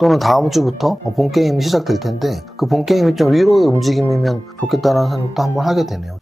또는 다음 주부터 어, 본 게임이 시작될 텐데 그 본 게임이 좀 위로의 움직임이면 좋겠다라는 생각도 한번 하게 되네요.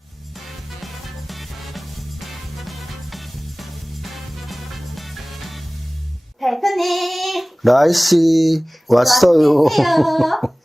대표님 라이씨 왔어요.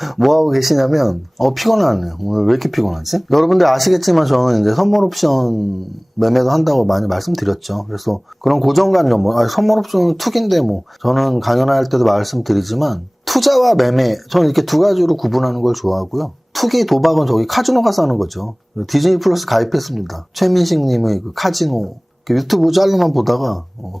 안녕하세요. 뭐 하고 계시냐면 어 피곤하네요. 오늘 왜 이렇게 피곤하지? 여러분들 아시겠지만 저는 이제 선물 옵션 매매도 한다고 많이 말씀드렸죠. 그래서 그런 고정관념 뭐 아, 선물 옵션은 투기인데 뭐 저는 강연할 때도 말씀드리지만 투자와 매매 저는 이렇게 두 가지로 구분하는 걸 좋아하고요. 투기 도박은 저기 카지노 가서 하는 거죠. 디즈니 플러스 가입했습니다. 최민식 님의 그 카지노 그 유튜브 짤로만 보다가 어,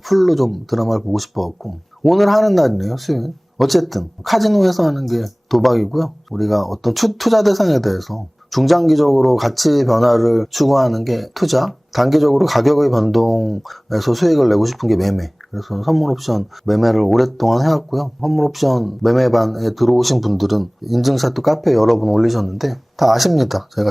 풀로 좀 드라마를 보고 싶어갖고 오늘 하는 날이네요 수요일 어쨌든 카지노에서 하는 게 도박이고요 우리가 어떤 투, 투자 대상에 대해서 중장기적으로 가치 변화를 추구하는 게 투자 단기적으로 가격의 변동에서 수익을 내고 싶은 게 매매 그래서 선물 옵션 매매를 오랫동안 해왔고요 선물 옵션 매매반에 들어오신 분들은 인증샷도 카페에 여러 분 올리셨는데 다 아십니다. 제가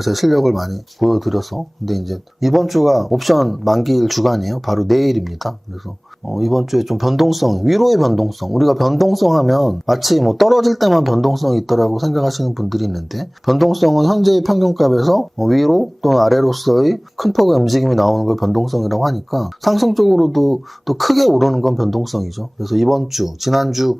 제 실력을 많이 보여드려서. 근데 이제 이번 주가 옵션 만기일 주간이에요. 바로 내일입니다. 그래서 어, 이번 주에 좀 변동성, 위로의 변동성. 우리가 변동성 하면 마치 뭐 떨어질 때만 변동성이 있더라고 생각하시는 분들이 있는데 변동성은 현재의 평균값에서 어, 위로 또는 아래로서의 큰 폭의 움직임이 나오는 걸 변동성이라고 하니까 상승적으로도 또 크게 오르는 건 변동성이죠. 그래서 이번 주, 지난주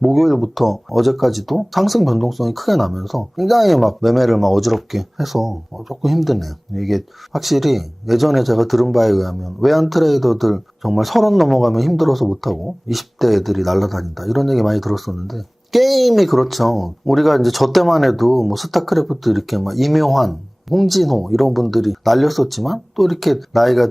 목요일부터 어제까지도 상승 변동성이 크게 나면서 굉장히 막 매매를 막 어지럽게 해서 어, 조금 힘드네요. 이게 확실히 예전에 제가 들은 바에 의하면 외환 트레이더들 정말 서른 넘어가면 힘들어 서 못하고 20대 애들이 날아다닌다 이런 얘기 많이 들었었는데 게임이 그렇죠. 우리가 이제 저 때만 해도 뭐 스타크래프트 이렇게 막 이묘한 홍진호 이런 분들이 날렸었지만 또 이렇게 나이가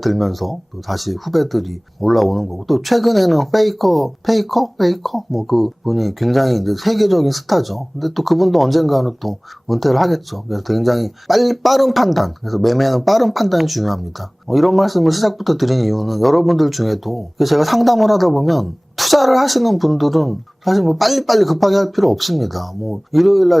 들면서 또 다시 후배들이 올라오는 거고 또 최근에는 페이커 페이커 페이커 뭐 그 분이 굉장히 이제 세계적인 스타죠. 근데 또 그분도 언젠가는 또 은퇴를 하겠죠. 그래서 굉장히 빨리 빠른 판단. 그래서 매매는 빠른 판단이 중요합니다. 어, 이런 말씀을 시작부터 드린 이유는 여러분들 중에도 제가 상담을 하다 보면 투자를 하시는 분들은 사실 뭐 빨리빨리 급하게 할 필요 없습니다. 뭐 일요일 날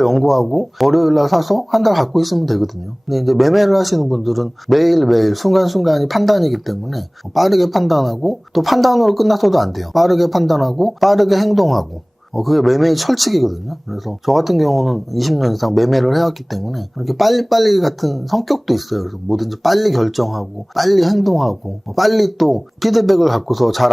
연구하고 월요일 날 사서 한 달 갖고 있으면 되거든요. 근데 이제 매매를 하시는 분들은 매일매일 순간순간이 판단이기 때문에 빠르게 판단하고 또 판단으로 끝나서도 안 돼요. 빠르게 판단하고 빠르게 행동하고 어, 그게 매매의 철칙이거든요. 그래서 저 같은 경우는 20년 이상 매매를 해왔기 때문에 이렇게 빨리빨리 같은 성격도 있어요. 그래서 뭐든지 빨리 결정하고, 빨리 행동하고, 뭐 빨리 또 피드백을 갖고서 잘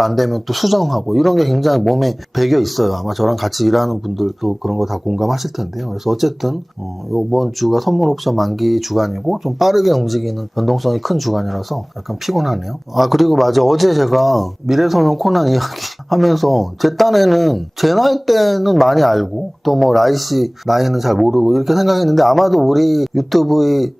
안 되면 또 수정하고, 이런 게 굉장히 몸에 배겨 있어요. 아마 저랑 같이 일하는 분들도 그런 거 다 공감하실 텐데요. 그래서 어쨌든, 어, 이번 주가 선물 옵션 만기 주간이고, 좀 빠르게 움직이는 변동성이 큰 주간이라서 약간 피곤하네요. 아, 그리고 맞아. 어제 제가 미래소년 코난 이야기 하면서 제 딴에는 제 나이 때는 많이 알고 또 뭐 라이 씨 나이는 잘 모르고 이렇게 생각했는데 아마도 우리 유튜브의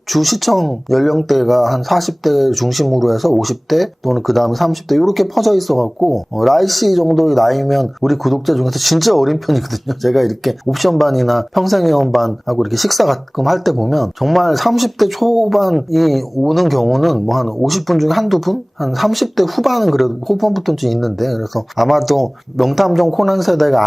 주 시청 연령대가 한 40대 중심으로 해서 50대 또는 그 다음에 30대 이렇게 퍼져 있어갖고 어, 라이 씨 정도의 나이면 우리 구독자 중에서 진짜 어린 편이거든요. 제가 이렇게 옵션반이나 평생회원반하고 이렇게 식사 가끔 할 때 보면 정말 30대 초반이 오는 경우는 뭐 한 50분 중에 한두 분? 한 30대 후반은 그래도 후반부터는 좀 있는데 그래서 아마도 명탐정 코난 세대가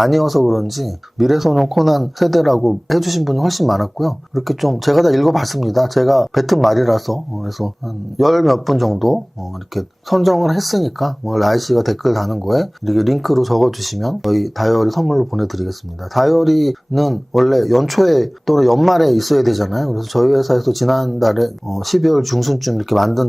아니어서 그런지 미래소년 코난 세대라고 해주신 분이 훨씬 많았고요. 이렇게 좀 제가 다 읽어봤습니다. 제가 뱉은 말이라서 어, 그래서 한 열 몇 분 정도 어, 이렇게 선정을 했으니까 뭐 라이 씨가 댓글 다는 거에 이렇게 링크로 적어주시면 저희 다이어리 선물로 보내드리겠습니다. 다이어리는 원래 연초에 또는 연말에 있어야 되잖아요. 그래서 저희 회사에서 지난달에 어, 12월 중순쯤 이렇게 만든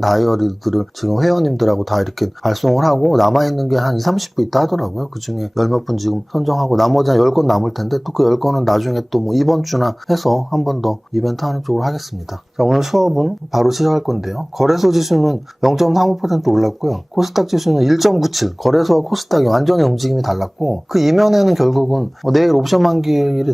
다이어리들을 지금 회원님들하고 다 이렇게 발송을 하고 남아있는 게 한 2, 30부 있다 하더라고요. 그 중에 열 몇 분 지금 선정하고 나머지 한 10건 남을 텐데 또 그 10건은 나중에 또 뭐 이번 주나 해서 한 번 더 이벤트 하는 쪽으로 하겠습니다. 자, 오늘 수업은 바로 시작할 건데요. 거래소 지수는 0.35% 올랐고요. 코스닥 지수는 1.97. 거래소와 코스닥이 완전히 움직임이 달랐고 그 이면에는 결국은 어, 내일 옵션 만기일이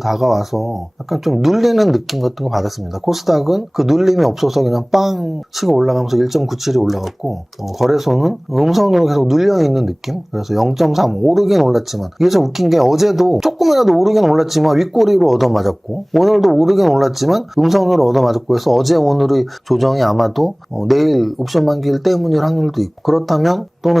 다가와서 약간 좀 눌리는 느낌 같은 거 받았습니다. 코스닥은 그 눌림이 없어서 그냥 빵 치고 올라가면서 1.97이 올라갔고 어, 거래소는 음선으로 계속 눌려 있는 느낌. 그래서 0.3 오르긴 올랐지만 이게 좀 웃긴 게 어제도 조금이라도 오르긴 올랐지만 윗꼬리로 얻어맞았고 오늘도 오르긴 올랐지만 음선으로 얻어맞았고 해서 어제 오늘의 조정이 아마도 어, 내일 옵션 만기일 때문일 확률도 있고 그렇다면 또는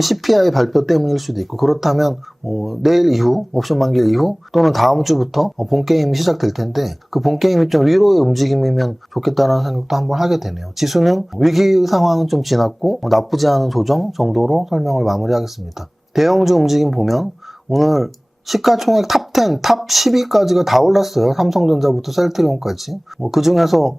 CPI 발표 때문일 수도 있고 그렇다면 어, 내일 이후 옵션 만기일 이후 또는 다음 주부터 어, 본 게임이 시작될 텐데 그 본 게임이 좀 위로의 움직임이면 좋겠다는 생각도 한번 하게 되네요. 지수는 위기 상황은 좀 지났고 어, 나쁘지 않은 조정 정도로 설명을 마무리하겠습니다. 대형주 움직임 보면 오늘 시가총액 탑 10, 탑 10위까지가 다 올랐어요. 삼성전자부터 셀트리온까지. 뭐, 그 중에서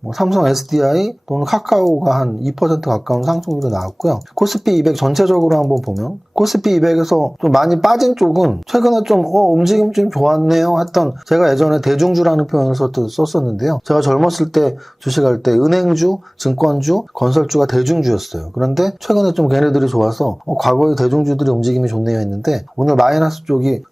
뭐 삼성 SDI 또는 카카오가 한 2% 가까운 상승률이 나왔고요. 코스피 200 전체적으로 한번 보면, 코스피 200에서 좀 많이 빠진 쪽은 최근에 좀, 어, 움직임 좀 좋았네요. 했던, 제가 예전에 대중주라는 표현을 썼- 썼었는데요. 제가 젊었을 때 주식할 때 은행주, 증권주, 건설주가 대중주였어요. 그런데 최근에 좀 걔네들이 좋아서, 어, 과거의 대중주들이 움직임이 좋네요 했는데, 오늘 마이너스 쪽이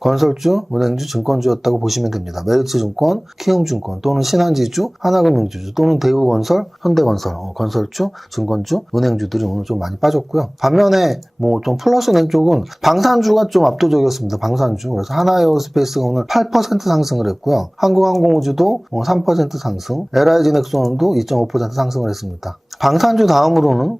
건설 주, 은행주, 증권주였다고 보시면 됩니다. 메리츠증권, 키움증권 또는 신한지주, 하나금융지주 또는 대우건설, 현대건설, 어, 건설주, 증권주, 은행주들이 오늘 좀 많이 빠졌고요. 반면에 뭐 좀 플러스 낸 쪽은 방산주가 좀 압도적이었습니다. 방산주. 그래서 하나에어스페이스가 오늘 8% 상승을 했고요. 한국항공우주도 어, 3% 상승, LIG넥스원도 2.5% 상승을 했습니다. 방산주 다음으로는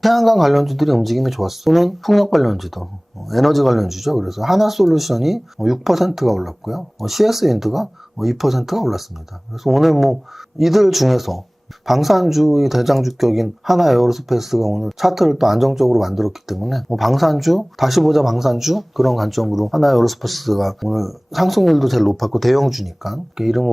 태양광 관련주들이 움직임이 좋았어. 또는 풍력 관련주도 어, 에너지 관련주죠. 그래서 하나솔루션이 6%가 올랐고요. 어, CS윈드가 2%가 올랐습니다. 그래서 오늘 뭐 이들 중에서 방산주의 대장주격인 하나 에어로스페이스가 오늘 차트를 또 안정적으로 만들었기 때문에 뭐 방산주 다시 보자 방산주 그런 관점으로 하나 에어로스페이스가 오늘 상승률도 제일 높았고 대형주니까 이렇게 이름을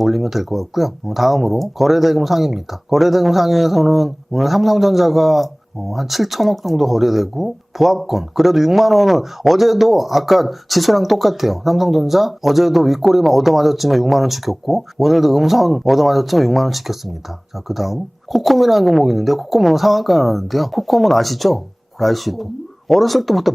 올리면 될 것 같고요. 어, 다음으로 거래대금 상위입니다. 거래대금 상위에서는 오늘 삼성전자가 어, 한 7천억 정도 거래되고 보합권. 그래도 6만 원을 어제도 아까 지수랑 똑같아요. 삼성전자 어제도 윗꼬리만 얻어맞았지만 6만 원 지켰고 오늘도 음선 얻어맞았지만 6만 원 지켰습니다. 자 그 다음 코콤이라는 종목이 있는데 코콤은 상한가 나는데요. 코콤은 아시죠? 라이씨도. 어렸을 때부터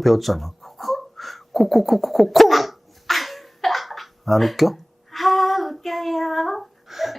배웠잖아. 코코코코코콤 안 웃겨? 아, 웃겨요.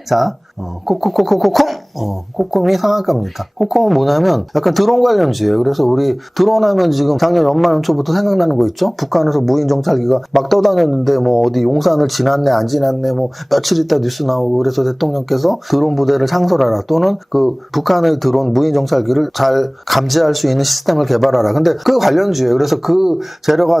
자, 어, 코코코코코콤! 어, 코콤이 상한가입니다. 코콤은 뭐냐면 약간 드론 관련주예요. 그래서 우리 드론 하면 지금 작년 연말 연초부터 생각나는 거 있죠? 북한에서 무인 정찰기가 막 떠다녔는데 뭐 어디 용산을 지났네 안 지났네 뭐 며칠 있다 뉴스 나오고 그래서 대통령께서 드론 부대를 창설하라 또는 그 북한의 드론 무인 정찰기를 잘 감지할 수 있는 시스템을 개발하라. 근데 그 관련주예요. 그래서 그 재료가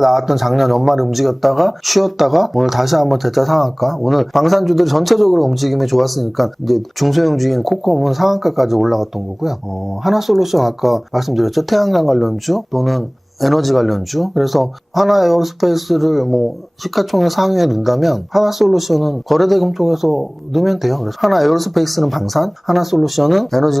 나왔던 작년 연말에 움직였다가 쉬었다가 오늘 다시 한번 대자 상한가. 오늘 방산주들이 전체적으로 움직임이 좋았으니까 이제 중소형주인 코콤은 상한가까지 올라갔던 거고요. 어, 하나솔루션 아까 말씀드렸죠. 태양광 관련주 또는 에너지 관련주. 그래서 하나 에어로스페이스를 뭐 시가총액 상위에 넣는다면 하나 솔루션은 거래대금 쪽에서 넣으면 돼요. 그래서 하나 에어로스페이스는 방산, 하나 솔루션은 에너지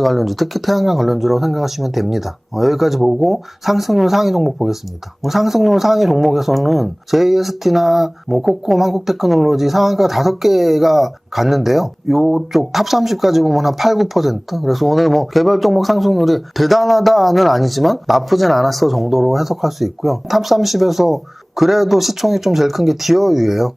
관련주, 특히 태양광 관련주라고 생각하시면 됩니다. 어, 여기까지 보고 상승률 상위 종목 보겠습니다. 뭐 상승률 상위 종목에서는 JST나 뭐 코콤, 한국테크놀로지 상한가 다섯 개가 갔는데요. 요쪽 탑 30까지 보면 한 8, 9%. 그래서 오늘 뭐 개별 종목 상승률이 대단하다는 아니지만 나쁘진 않았어 정도로 해 석할 수 있고요. 탑 30에서 그래도 시총이 좀 제일 큰 게 디어유예요.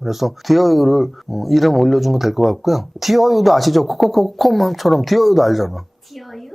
그래서 디어유를 어, 이름 올려주면 될 것 같고요. 디어유도 아시죠? 코코코콤처럼 디어유도 알잖아. 지어유?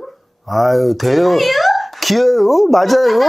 아유 대요. 기어유 맞아요.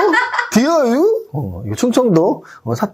디어유? 어, 이거 충청도 어, 사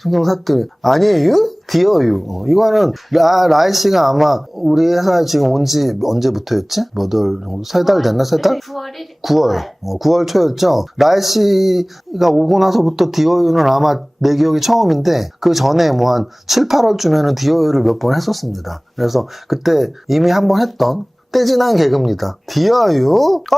충청 사투리 아니에요? 디어유. 어, 이거는 라 라이 씨가 아마 우리 회사에 지금 온 지 언제부터였지? 몇 월 정도? 세 달 됐나? 세 달? 9월 1일. 9월, 어, 9월 초였죠. 라이 씨가 오고 나서부터 디어유는 아마 내 기억이 처음인데 그 전에 뭐 한 7, 8월쯤에는 디어유를 몇 번 했었습니다. 그래서 그때 이미 한 번 했던 떼진한 개그입니다. 디어유? 아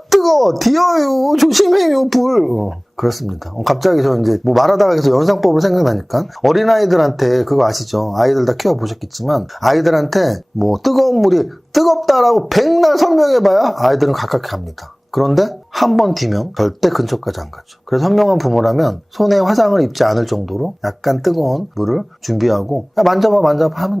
뜨거워! 디어유! 조심해요 불! 어, 그렇습니다. 어, 갑자기 저 이제 뭐 말하다가 계속 연상법을 생각나니까 어린아이들한테 그거 아시죠? 아이들 다 키워보셨겠지만 아이들한테 뭐 뜨거운 물이 뜨겁다라고 백날 설명해봐야 아이들은 가깝게 합니다. 그런데 한 번 뒤면 절대 근처까지 안 가죠. 그래서 현명한 부모라면 손에 화상을 입지 않을 정도로 약간 뜨거운 물을 준비하고 야 만져봐 만져봐 하면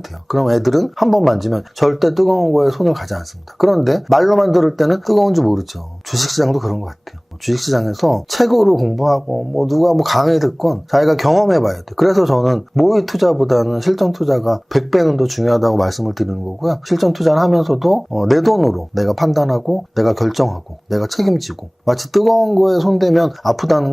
돼요. 그럼 애들은 한 번 만지면 절대 뜨거운 거에 손을 가지 않습니다. 그런데 말로만 들을 때는 뜨거운 줄 모르죠. 주식시장도 그런 것 같아요. 주식시장에서 책으로 공부하고 뭐 누가 뭐 강의 듣건 자기가 경험해 봐야 돼. 그래서 저는 모의 투자보다는 실전 투자가 100배는 더 중요하다고 말씀을 드리는 거고요. 실전 투자를 하면서도 어, 내 돈으로 내가 판단하고 내가 결정하고 내가 책임지고 마치 뜨거운 거에 손대면 아프다는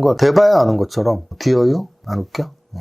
걸 대봐야 아는 것처럼 뒤어요? 안 웃겨? 어.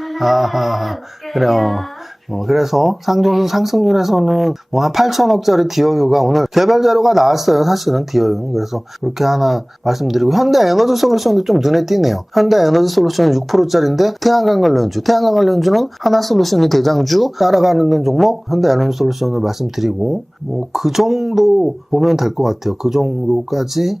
아하하. 그래요. 어, 그래서 상종 상승률에서는 뭐 한 8천억짜리 디어유가 오늘 개별 자료가 나왔어요. 사실은 디어유는 그래서 그렇게 하나 말씀드리고 현대 에너지 솔루션도 좀 눈에 띄네요. 현대 에너지 솔루션은 6%짜리인데 태양광 관련주, 태양광 관련주는 하나 솔루션이 대장주 따라가는 종목 현대 에너지 솔루션을 말씀드리고 뭐 그 정도 보면 될 것 같아요. 그 정도까지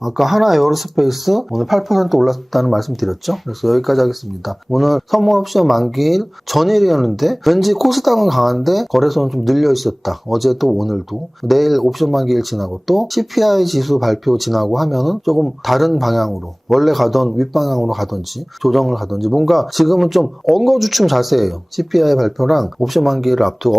아까 하나 에어로스페이스 오늘 8% 올랐다는 말씀 드렸죠. 그래서 여기까지 하겠습니다. 오늘 선물 옵션 만기일 전일이었는데 왠지 코스닥 코스닥은 강한데 거래소는 좀 늘려 있었다. 어제 또 오늘도 내일 옵션 만기일 지나고 또 CPI 지수 발표 지나고 하면은 조금 다른 방향으로 원래 가던 윗방향으로 가든지 조정을 가든지 뭔가 지금은 좀 엉거주춤 자세예요. CPI 발표랑 옵션 만기를 앞두고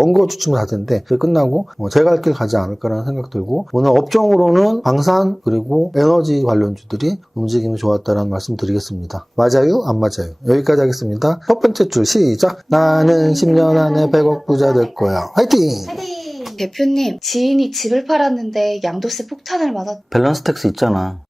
엉거주춤 자세인데 그게 끝나고 뭐 제가 할 길 가지 않을까라는 생각 들고 오늘 업종으로는 방산 그리고 에너지 관련주들이 움직임이 좋았다는 말씀 드리겠습니다. 맞아요? 안 맞아요? 여기까지 하겠습니다. 첫 번째 줄 시작. 나는 10년 안에 100억 부자 될 거야. 화이팅! 파이팅! 대표님, 지인이 집을 팔았는데 양도세 폭탄을 맞았... 밸런스 텍스 있잖아.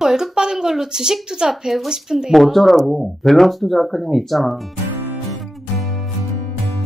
월급 받은 걸로 주식 투자 배우고 싶은데요. 뭐 어쩌라고. 밸런스 투자 아카데미 있잖아.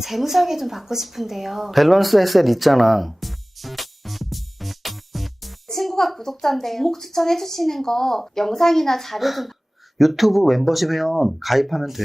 재무 설계 좀 받고 싶은데요. 밸런스 엑셀 있잖아. 친구가 구독자인데 종목 추천해주시는 거 영상이나 자료 좀 유튜브 멤버십 회원 가입하면 돼.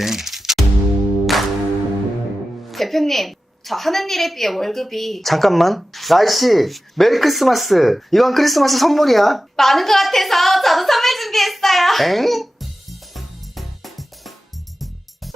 대표님, 저 하는 일에 비해 월급이 잠깐만. 나이씨, 메리 크리스마스. 이건 크리스마스 선물이야. 많은 것 같아서 저도 선물 준비했어요. 엥?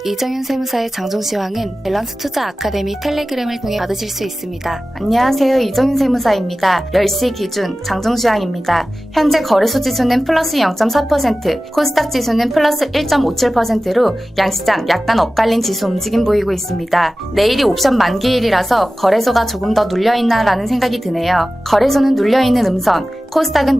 이정윤 세무사의 장종시황은 밸런스 투자 아카데미 텔레그램을 통해 받으실 수 있습니다. 안녕하세요. 이정윤 세무사입니다. 10시 기준 장종시황입니다. 현재 거래소 지수는 플러스 0.4%, 코스닥 지수는 플러스 1.57%로 양시장 약간 엇갈린 지수 움직임 보이고 있습니다. 내일이 옵션 만기일이라서 거래소가 조금 더 눌려있나 라는 생각이 드네요. 거래소는 눌려있는 음선, 코스닥은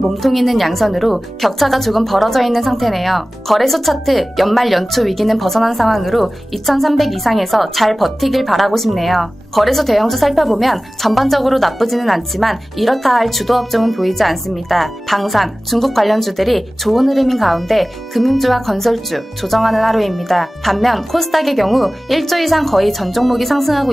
몸통 있는 양선으로 격차가 조금 벌어져 있는 상태네요. 거래소 차트 연말 연초 위기는 벗어난 상황으로 2300 이상에서 잘 버티길 바라고 싶네요. 거래소 대형주 살펴보면 전반적으로 나쁘지는 않지만 이렇다 할 주도 업종은 보이지 않습니다. 방산, 중국 관련주들이 좋은 흐름인 가운데 금융주와 건설주 조정하는 하루입니다. 반면 코스닥의 경우 1조 이상 거의 전 종목이 상승하고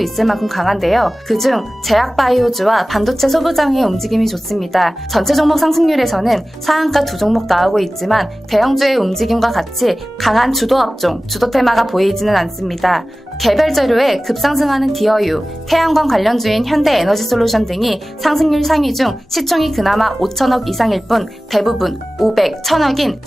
있을 만큼 강한데요. 그중 제약 바이오주와 반도체 소부장의 움직임이 좋습니다. 전체 종목 상승률에서는 상한가 두 종목 나오고 있지만 대형주의 움직임과 같이 강한 주도 업종, 주도 테마가 보이지는 않습니다. 개별 재료에 급상승하는 디어유, 태양광 관련주인 현대에너지솔루션 등이 상승률 상위 중 시총이 그나마 5천억 이상일 뿐 대부분 500, 1000억인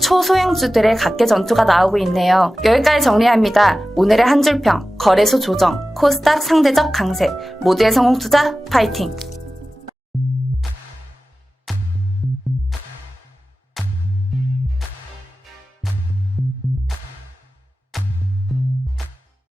초소형주들의 각계 전투가 나오고 있네요. 여기까지 정리합니다. 오늘의 한 줄평, 거래소 조정, 코스닥 상대적 강세, 모두의 성공 투자 파이팅!